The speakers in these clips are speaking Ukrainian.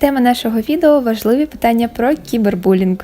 Тема нашого відео важливі питання про кібербулінг.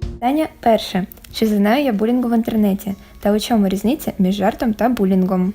Питання перше. Чи знаю я булінгу в інтернеті? Та у чому різниця між жартом та булінгом?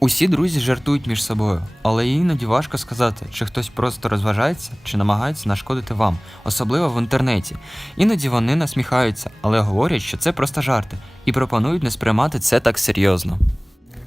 Усі друзі жартують між собою, але іноді важко сказати, чи хтось просто розважається, чи намагається нашкодити вам, особливо в інтернеті. Іноді вони насміхаються, але говорять, що це просто жарти, і пропонують не сприймати це так серйозно.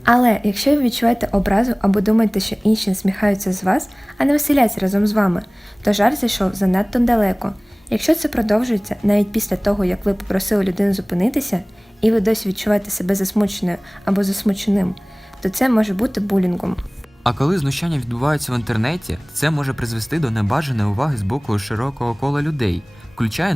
Але якщо ви відчуваєте образу або думаєте, що інші насміхаються з вас, а не веселяться разом з вами, то жарт зайшов занадто далеко. Якщо це продовжується навіть після того, як ви попросили людину зупинитися, і ви досі відчуваєте себе засмученою або засмученим, то це може бути булінгом. А коли знущання відбуваються в інтернеті, це може призвести до небажаної уваги з боку широкого кола людей, включає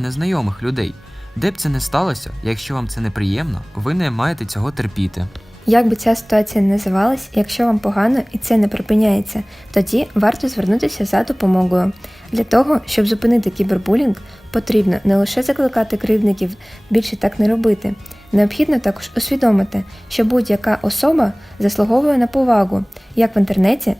незнайомих людей. Де б це не сталося, якщо вам це неприємно, ви не маєте цього терпіти. Як би ця ситуація не називалась, якщо вам погано і це не припиняється, тоді варто звернутися за допомогою. Для того, щоб зупинити кібербулінг, потрібно не лише закликати кривдників більше так не робити. Необхідно також усвідомити, що будь-яка особа заслуговує на повагу як в інтернеті,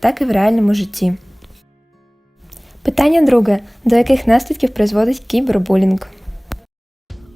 так і в реальному житті. Питання друге: до яких наслідків призводить кібербулінг?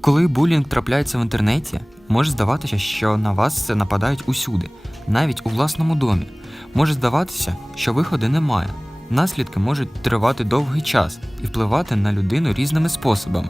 Коли булінг трапляється в інтернеті, може здаватися, що на вас це нападають усюди, навіть у власному домі. Може здаватися, що виходу немає. Наслідки можуть тривати довгий час і впливати на людину різними способами.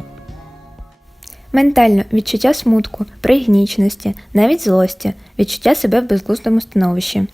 Ментально відчуття смутку, пригніченості, навіть злості, відчуття себе в безглуздому становищі.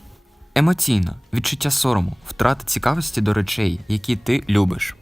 Емоційно відчуття сорому, втрата цікавості до речей, які ти любиш.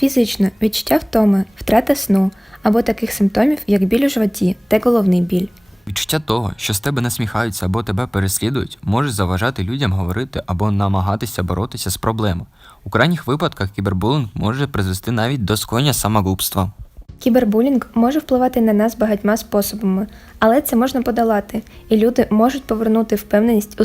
Фізично відчуття втоми, втрата сну або таких симптомів, як біль у животі та головний біль. Відчуття того, що з тебе насміхаються або тебе переслідують, може заважати людям говорити або намагатися боротися з проблемою. У крайніх випадках кібербулінг може призвести навіть до скоєння самогубства. Кібербулінг може впливати на нас багатьма способами, але це можна подолати, і люди можуть повернути впевненість у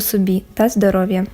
собі та здоров'я.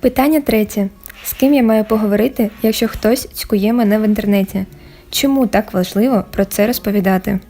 Питання третє. З ким я маю поговорити, якщо хтось цькує мене в інтернеті? Чому так важливо про це розповідати?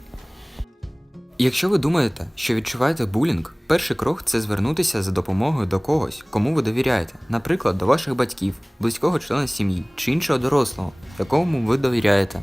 Якщо ви думаєте, що відчуваєте булінг, перший крок це звернутися за допомогою до когось, кому ви довіряєте, наприклад, до ваших батьків, близького члена сім'ї чи іншого дорослого, якому ви довіряєте.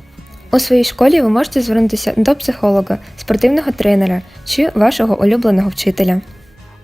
У своїй школі ви можете звернутися до психолога, спортивного тренера чи вашого улюбленого вчителя.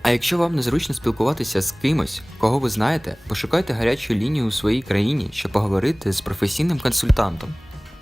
А якщо вам незручно спілкуватися з кимось, кого ви знаєте, пошукайте гарячу лінію у своїй країні, щоб поговорити з професійним консультантом.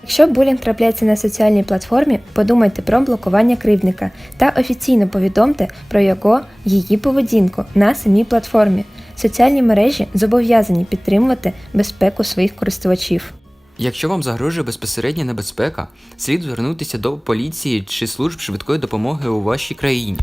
Якщо булінг трапляється на соціальній платформі, подумайте про блокування кривдника та офіційно повідомте про його її поведінку на самій платформі. Соціальні мережі зобов'язані підтримувати безпеку своїх користувачів. Якщо вам загрожує безпосередня небезпека, слід звернутися до поліції чи служб швидкої допомоги у вашій країні.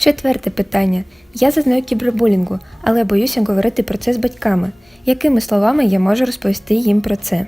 Четверте питання. Я зазнаю кібербулінгу, але боюся говорити про це з батьками. Якими словами я можу розповісти їм про це?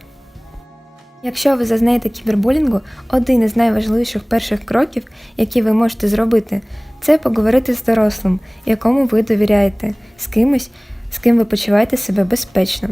Якщо ви зазнаєте кібербулінгу, один із найважливіших перших кроків, які ви можете зробити, це поговорити з дорослим, якому ви довіряєте, з кимось, з ким ви почуваєте себе безпечно.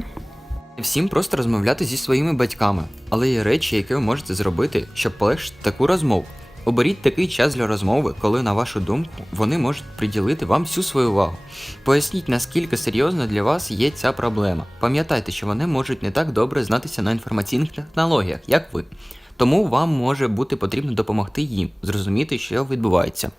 Всім просто розмовляти зі своїми батьками, але є речі, які ви можете зробити, щоб полегшити таку розмову. Оберіть такий час для розмови, коли, на вашу думку, вони можуть приділити вам всю свою увагу. Поясніть, наскільки серйозно для вас є ця проблема. Пам'ятайте, що вони можуть не так добре знатися на інформаційних технологіях, як ви. Тому вам може бути потрібно допомогти їм зрозуміти, що відбувається.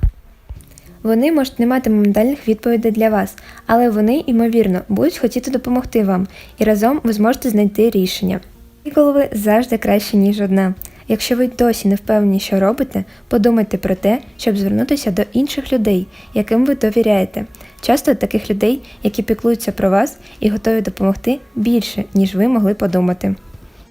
Вони можуть не мати моментальних відповідей для вас, але вони, ймовірно, будуть хотіти допомогти вам, і разом ви зможете знайти рішення. І голови завжди краще, ніж одна. Якщо ви досі не впевнені, що робите, подумайте про те, щоб звернутися до інших людей, яким ви довіряєте. Часто таких людей, які піклуються про вас і готові допомогти більше, ніж ви могли подумати.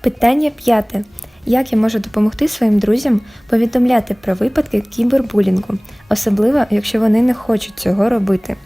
Питання п'яте. Як я можу допомогти своїм друзям повідомляти про випадки кібербулінгу, особливо якщо вони не хочуть цього робити?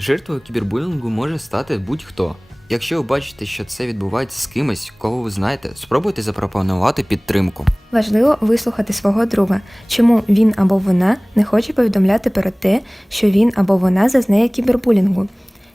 Жертвою кібербулінгу може стати будь-хто. Якщо ви бачите, що це відбувається з кимось, кого ви знаєте, спробуйте запропонувати підтримку. Важливо вислухати свого друга, чому він або вона не хоче повідомляти про те, що він або вона зазнає кібербулінгу.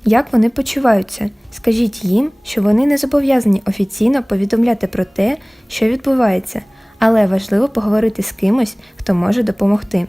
Як вони почуваються? Скажіть їм, що вони не зобов'язані офіційно повідомляти про те, що відбувається, але важливо поговорити з кимось, хто може допомогти.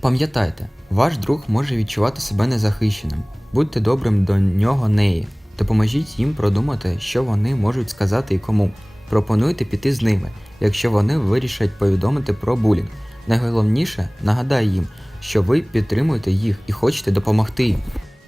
Пам'ятайте, ваш друг може відчувати себе незахищеним. Будьте добрим до нього неї. Допоможіть їм продумати, що вони можуть сказати і кому. Пропонуйте піти з ними, якщо вони вирішать повідомити про булінг. Найголовніше нагадай їм, що ви підтримуєте їх і хочете допомогти їм.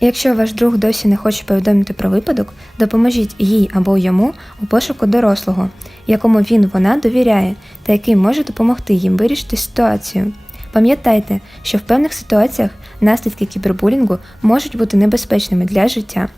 Якщо ваш друг досі не хоче повідомити про випадок, допоможіть їй або йому у пошуку дорослого, якому він вона довіряє та який може допомогти їм вирішити ситуацію. Пам'ятайте, що в певних ситуаціях наслідки кібербулінгу можуть бути небезпечними для життя.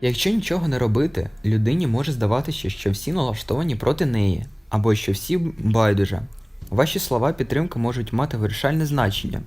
Якщо нічого не робити, людині може здаватися, що всі налаштовані проти неї, або що всі байдуже. Ваші слова підтримки можуть мати вирішальне значення.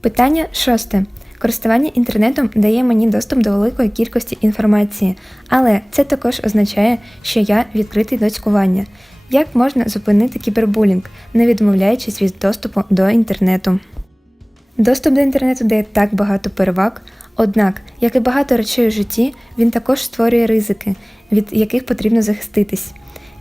Питання шосте. Користування інтернетом дає мені доступ до великої кількості інформації, але це також означає, що я відкритий до цькування. Як можна зупинити кібербулінг, не відмовляючись від доступу до інтернету? Доступ до інтернету дає так багато переваг, однак, як і багато речей у житті, він також створює ризики, від яких потрібно захиститись.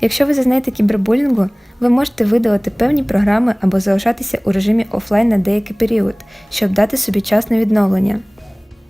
Якщо ви зазнаєте кібербулінгу, ви можете видалити певні програми або залишатися у режимі офлайн на деякий період, щоб дати собі час на відновлення.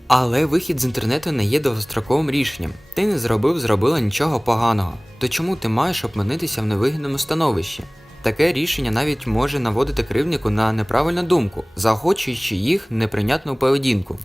Але вихід з інтернету не є довгостроковим рішенням. Ти не зробив, зробила нічого поганого. То чому ти маєш опинитися в невигідному становищі? Таке рішення навіть може наводити кривднику на неправильну думку, заохочуючи їх неприйнятну поведінку.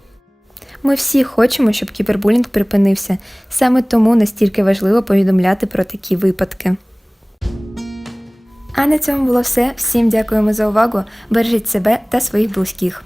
Ми всі хочемо, щоб кібербулінг припинився. Саме тому настільки важливо повідомляти про такі випадки. А на цьому було все. Всім дякуємо за увагу. Бережіть себе та своїх близьких.